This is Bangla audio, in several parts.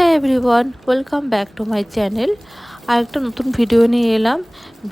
হ্যাঁ everyone welcome back to my channel আর একটা নতুন ভিডিও নিয়ে এলাম।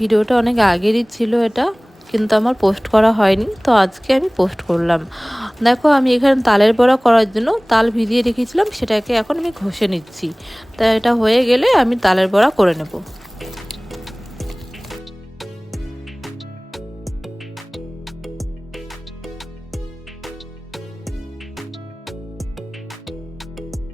ভিডিওটা অনেক আগেরই ছিল এটা, কিন্তু আমার পোস্ট করা হয়নি, তো আজকে আমি পোস্ট করলাম। দেখো, আমি এখানে তালের বড়া করার জন্য তাল ভিজিয়ে রেখেছিলাম, সেটাকে এখন আমি ঘষে নিচ্ছি। তা এটা হয়ে গেলে আমি তালের বড়া করে নেব।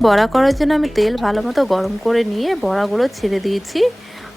বড়া করার জন্য আমি তেল ভালো মতো গরম করে নিয়ে বড়াগুলো ছেড়ে দিয়েছি।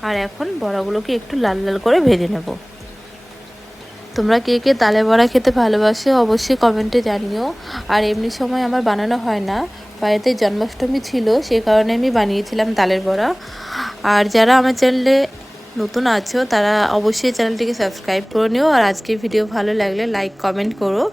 আর এখন বড়াগুলোকে একটু লাল লাল করে ভেজে নেব। তোমরা কে কে তালে বড়া খেতে ভালোবাসে অবশ্যই কমেন্টে জানিও। আর এমনি সময় আমার বানানো হয় না। বাড়িতে জন্মাষ্টমী ছিল সেই কারণে আমি বানিয়েছিলাম তালের বড়া। আর যারা আমার চ্যানেলে নতুন আছো, তারা অবশ্যই চ্যানেলটিকে সাবস্ক্রাইব করে নিও। আর আজকে ভিডিও ভালো লাগলে লাইক কমেন্ট করো।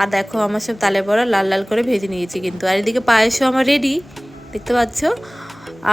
আর দেখো আমার সব তালে বড়া লাল লাল করে ভেজে নিয়েছি কিন্তু। আর এদিকে পায়েসও আমার রেডি দেখতে পাচ্ছ?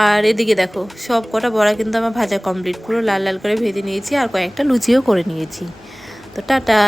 আর এদিকে দেখো, সব কটা বড়া কিন্তু আমার ভাজা কমপ্লিট পুরো লাল লাল করে ভেজে নিয়েছি আর কয়েকটা লুচিও করে নিয়েছি। তো টাটা।